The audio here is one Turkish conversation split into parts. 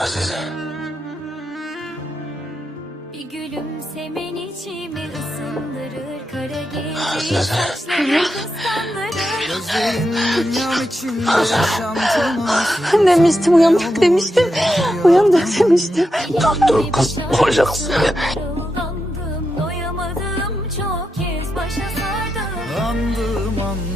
Azize. Bir gülümsemen içimi ısındırır Kara gece içinde yaşantıma Demiştim uyanmak demiştim. Uyandık demiştim. Dur kız olacaksın.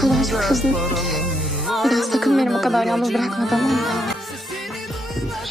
Kolay çok hızlı. Bir daha sakın beni bu kadar yalnız bırakma tamam mı?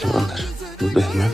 Ne zamandır buradayım ben.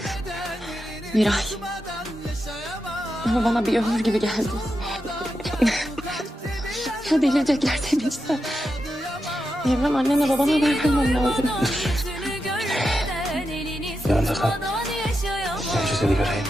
Miray. Ama bana bir ömür gibi geldi. ya delirecekler demişler. Evren annene babana haber vermem lazım. Yanında kal. Önce seni göreyim.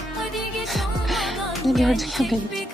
Ne gördün ya beni? bir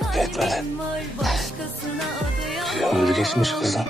Başkasına adayamam Ömür geçmiş kızım.